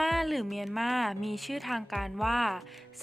ม่าหรือเมียนมา มีชื่อทางการว่า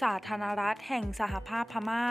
สาธารณรัฐแห่งสหภาพพม่า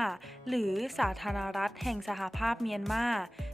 หรือสาธารณรัฐแห่งสหภาพเมียนมา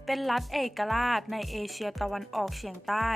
เป็นรัฐเอกราชในเอเชียตะวันออกเฉียงใต้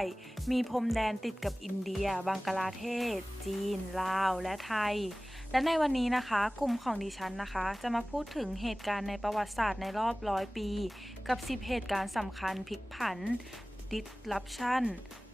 มีพรมแดนติดกับอินเดีย บังกลาเทศ จีน ลาว และไทย และในวันนี้นะคะกลุ่มของดิฉันนะคะ จะมาพูดถึงเหตุการณ์ในประวัติศาสตร์ในรอบร้อยปี กับ 10 เหตุการณ์สำคัญพลิกผัน disruption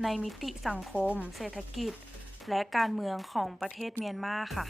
ในมิติสังคม เศรษฐกิจ และการเมืองของประเทศเมียนมาค่ะ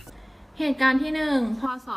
เหตุการณ์ที่ 1 พศ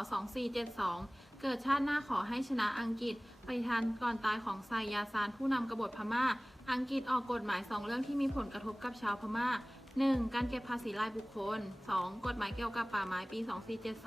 2472 เกิดชาติหน้าขอให้ชนะอังกฤษ ไปทันก่อนตายของไซยาซานผู้นำกบฏพม่า อังกฤษออกกฎหมาย 2 เรื่องที่มีผลกระทบกับชาวพม่า 1. การเก็บภาษีรายบุคคล 2. กฎหมายเกี่ยวกับป่าไม้ปี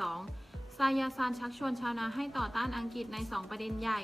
2472ไซยาซานชักชวนชาวนาให้ต่อต้านอังกฤษใน 2 ประเด็นใหญ่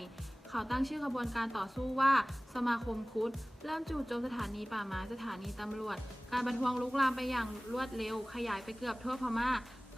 เขาตั้งชื่อขบวนการต่อสู้ว่าสมาคมคุดเริ่มจู่โจมสถานีป่าไม้สถานีตำรวจ การประท้วงลุกลามไปอย่างรวดเร็ว ขยายไปเกือบทั่วพม่า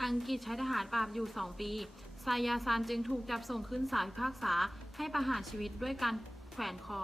อังกฤษใช้ทหารปราบอยู่ 2 ปีไซยาซานจึงถูกจับส่งขึ้นศาลพิพากษาให้ประหารชีวิตด้วยการแขวนคอ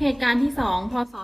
เหตุการณ์ที่ 2 พศ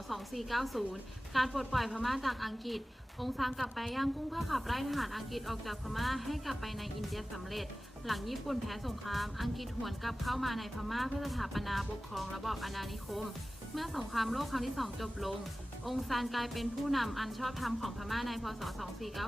2490 การปลดปล่อยพม่าจากอังกฤษ องซานกลับไปย่างกุ้งเพื่อขับไล่ทหารอังกฤษออกจากพม่าให้กลับไปในอินเดียสำเร็จ หลังญี่ปุ่นแพ้สงคราม อังกฤษหวนกลับเข้ามาในพม่าเพื่อสถาปนาปกครองระบอบอาณานิคม เมื่อสงครามโลกครั้งที่ 2 จบลง องซานกลายเป็นผู้นำอันชอบธรรมของพม่าในพศ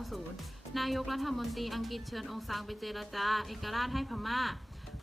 2490 นายกรัฐมนตรีอังกฤษเชิญองซานไปเจรจาเอกราชให้พม่า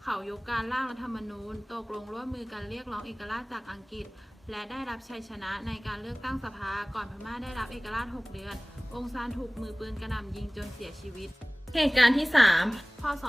เขายกการร่างรัฐธรรมนูญตกลงร่วมมือกันเรียกร้องเอกราชจากอังกฤษ และได้รับชัยชนะในการเลือกตั้งสภาก่อนพม่าได้รับเอกราช 6 เดือน องซานถูกมือปืนกระหน่ำยิงจนเสียชีวิต เหตุการณ์ที่ 3 พศ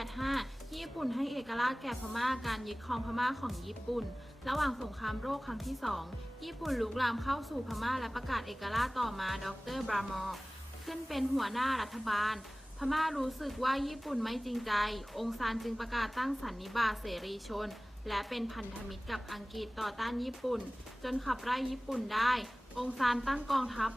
2485 ญี่ปุ่นให้เอกราชแก่พม่าการยึดครองพม่าของญี่ปุ่น ระหว่างสงครามโลกครั้งที่ 2 ญี่ปุ่นลุกลามเข้าสู่พม่าและประกาศเอกราชต่อมา ดร บรามอร์ขึ้นเป็นหัวหน้ารัฐบาลพม่ารู้สึกว่าญี่ปุ่นไม่จริงใจ องซานจึงประกาศตั้งสันนิบาตเสรีชน และเป็นพันธมิตรกับอังกฤษต่อต้านญี่ปุ่น จนขับไล่ญี่ปุ่นได้ องซานตั้งกองทัพ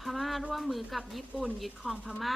พม่าร่วมมือกับญี่ปุ่นยึดครองพม่า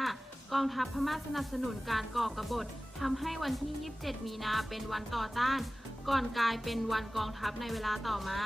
กองทัพพม่าสนับสนุนการก่อกบฏทำให้วันที่ 27 มีนาเป็นวันต่อต้าน ก่อนกลายเป็นวันกองทัพในเวลาต่อมา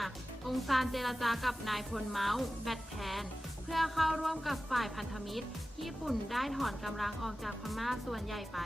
องซานเจรจากับนายพลเมาส์แบทแทน เพื่อเข้าร่วมกับฝ่ายพันธมิตร ญี่ปุ่นได้ถอนกำลังออกจากพม่าส่วนใหญ่ไป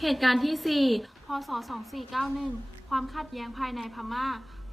เหตุการณ์ที่ 4 พศ 2491 ความขัดแย้งภายในพม่า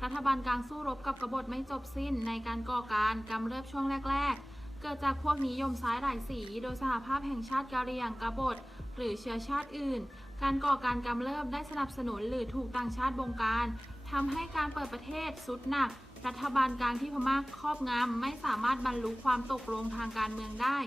รัฐบาลกลางสู้รบกับกบฏไม่จบสิ้นในการก่อการกำเริบช่วงแรก ๆ เกิดจากพวกนิยมซ้ายหลายสี โดยสหภาพแห่งชาติกะเรียงกบฏ หรือเชื้อชาติอื่น การก่อการกำเริบได้สนับสนุนหรือถูกต่างชาติบงการทำให้การเปิดประเทศสุดหนัก รัฐบาลกลางที่พม่าครอบงำไม่สามารถบรรลุความตกลงทางการเมืองได้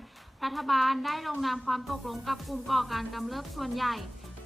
รัฐบาลได้ลงนามความตกลงกับกลุ่มก่อการกำเริบส่วนใหญ่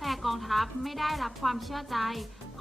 แต่กองทัพไม่ได้รับความเชื่อใจ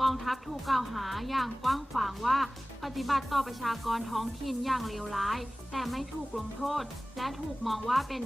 กองทัพถูกกล่าวหาอย่างกว้างขวางว่าปฏิบัติต่อประชากรท้องถิ่นอย่างเลวร้าย แต่ไม่ถูกลงโทษ และถูกมองว่าเป็น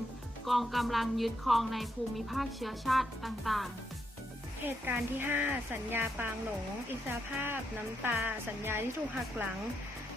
กองกำลังยึดครองในภูมิภาคเชื้อชาติต่างๆเหตุการณ์ที่ 5 สัญญาปางหลง อิสรภาพ น้ำตา สัญญาที่ถูกหักหลัง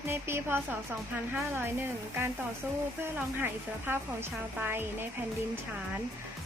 ในปีพศ 2501 การต่อสู้เพื่อร้องหาอิสรภาพของชาวไตในแผ่นดินฉาน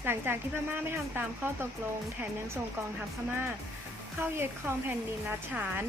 หลังจากที่พม่าไม่ทำตามข้อตกลง แถมยังส่งกองทัพพม่า เข้ายึดครองแผ่นดินรัฐฉาน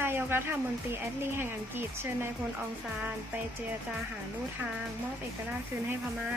นายกรัฐมนตรีแอดลีแห่งอังกฤษเชิญนายพลองซาน ไปเจรจาหาลู่ทาง มอบเอกราชคืนให้พม่า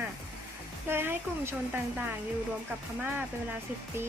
โดยให้กลุ่มชนต่างๆ อยู่รวมกับพม่าเป็นเวลา 10 ปี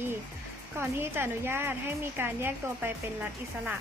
ก่อนที่จะอนุญาตให้มีการแยกตัวไปเป็นรัฐอิสระ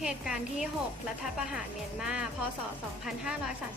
เหตุการณ์ที่ 6 รัฐประหารเมียนมา พศ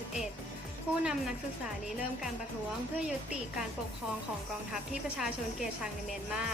2531 ผู้นำนักศึกษาเริ่มการประท้วง เพื่อยุติการปกครองของกองทัพที่ประชาชนเกลียดชังในเมียนมา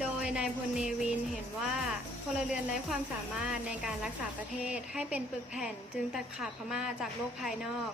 โดยนายพลเนวินเห็นว่าพลเรือนไร้ความสามารถในการรักษาประเทศให้เป็นปึกแผ่นจึงตัดขาดพม่าจากโลกภายนอก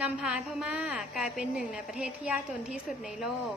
นำพาพม่ากลายเป็นหนึ่งในประเทศที่ยากจนที่สุดในโลก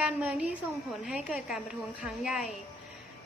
การเมืองที่ส่งผลให้เกิดการประท้วงครั้งใหญ่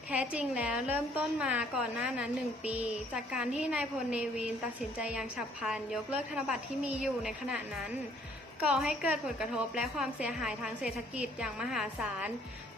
แท้จริงแล้วเริ่มต้นมาก่อนหน้านั้นหนึ่งปี จากการที่นายพลเนวินตัดสินใจอย่างฉับพลัน ยกเลิกธนบัตรที่มีอยู่ในขณะนั้น ก่อให้เกิดผลกระทบและความเสียหายทางเศรษฐกิจอย่างมหาศาล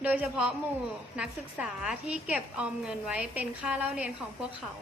โดยเฉพาะหมู่นักศึกษาที่เก็บออมเงินไว้เป็นค่าเล่าเรียนของพวกเขา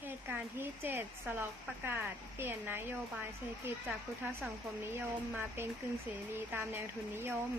เหตุการณ์ที่ 7 สล็อกประกาศ เปลี่ยนนโยบายเศรษฐกิจจากพุทธสังคมนิยม มาเป็นกึ่งเสรีตามแนวทุนนิยม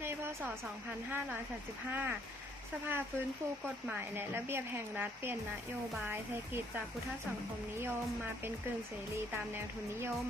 ในพศ 2535 สภาฟื้นฟูกฎหมายและระเบียบแห่งรัฐเปลี่ยนนโยบายเศรษฐกิจจากพุทธสังคมนิยม มาเป็นกึ่งเสรีตามแนวทุนนิยม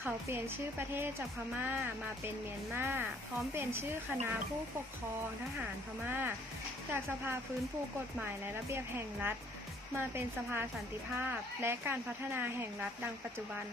เขาเปลี่ยนชื่อประเทศจากพม่ามาเป็นเมียนมาพร้อมเปลี่ยนชื่อคณะผู้ปกครองทหารพม่า จากสภาฟื้นฟูกฎหมายและระเบียบแห่งรัฐ มาเป็นสภาสันติภาพ และการพัฒนาแห่งรัฐดังปัจจุบัน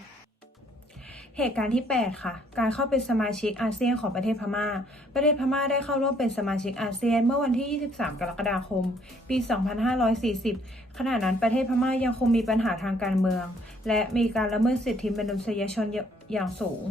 เหตุการณ์ที่ 8 ค่ะ การเข้าเป็นสมาชิกอาเซียนของประเทศพม่า ประเทศพม่าได้เข้าร่วมเป็นสมาชิกอาเซียน เมื่อวันที่ 23 กรกฎาคม ปี 2540 ขณะนั้นประเทศพม่ายังคงมีปัญหาทางการเมือง และมีการละเมิดสิทธิมนุษยชนอย่างสูง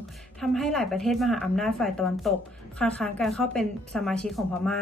ทำให้หลายประเทศมหาอำนาจฝ่ายตะวันตกคัดค้านการเข้าเป็นสมาชิกของพม่า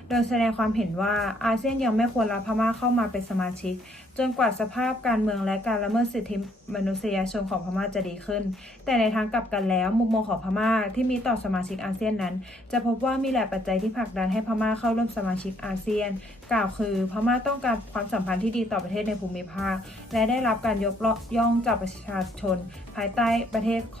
โดยแสดงความเห็นว่าอาเซียนยังไม่ควรรับพม่าเข้ามาเป็นสมาชิก จนกว่าสภาพการเมืองและการละเมิดสิทธิมนุษยชนของพม่าจะดีขึ้น แต่ในทางกลับกันแล้ว มุมมองของพม่าที่มีต่อสมาชิกอาเซียนนั้น จะพบว่ามีหลายปัจจัยที่ผลักดันให้พม่าเข้าร่วมสมาชิกอาเซียน กล่าวคือ พม่าต้องการความสัมพันธ์ที่ดีต่อประเทศในภูมิภาค และได้รับการยกย่องจากประชาชน ภายใต้ประเทศข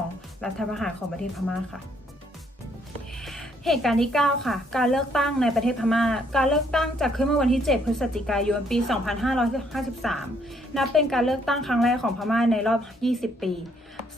องรัฐประหารของประเทศพม่าค่ะเหตุการณ์ที่ 9 ค่ะ การเลือกตั้งในประเทศพม่า การเลือกตั้งจัดขึ้นเมื่อวันที่ 7 พฤศจิกายน ปี 2553 นับเป็นการเลือกตั้งครั้งแรกของพม่าในรอบ 20 ปี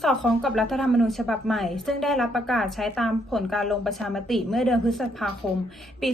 สอดคล้องกับรัฐธรรมนูญฉบับใหม่ ซึ่งได้รับประกาศใช้ตามผลการลงประชามติเมื่อเดือนพฤษภาคม ปี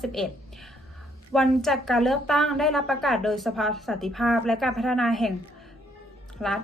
2551 วันจัดการเลือกตั้งได้รับประกาศโดยสภาสันติภาพและการพัฒนาแห่งรัฐ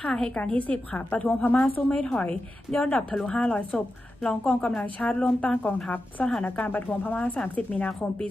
ค่ะเหตุการณ์ที่ 10 ค่ะ ประท้วงพม่าสู้ไม่ถอย ยอดดับทะลุ 500 ศพ ร้องกองกำลังชาติร่วมต้านกองทัพ สถานการณ์ประท้วงพม่า 30 มีนาคม ปี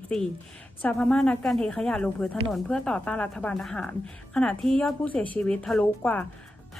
2564 ชาวพม่านัดกันเทขยะลงพื้นถนนเพื่อต่อต้านรัฐบาลทหาร ขณะที่ยอดผู้เสียชีวิตทะลุกว่า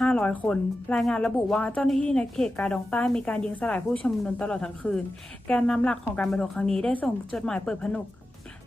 500 คน รายงานระบุว่าเจ้าหน้าที่ในเขตกาดองใต้มีการยิงสลายผู้ชุมนุมตลอดทั้งคืน แกนนำหลักของการประท้วงครั้งนี้ได้ส่งจดหมายเปิดผนึก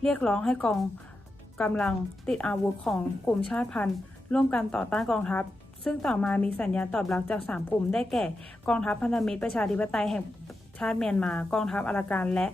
เรียกร้องให้กองกำลังติดอาวุธของกลุ่มชาติพันธุ์ ร่วมกันต่อต้านกองทัพ ซึ่งต่อมามีสัญญาณตอบรับจาก 3 กลุ่มได้แก่กองทัพพันธมิตรประชาธิปไตยแห่งชาติเมียนมากองทัพอาราการและ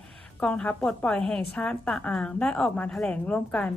กองทัพปลดปล่อยแห่งชาติตะอาง ได้ออกมาแถลงร่วมกัน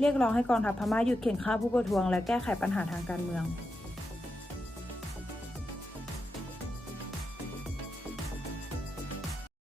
เรียกร้องให้กองทัพพม่าหยุดเข็นฆ่าผู้ประท้วง และแก้ไขปัญหาทางการเมือง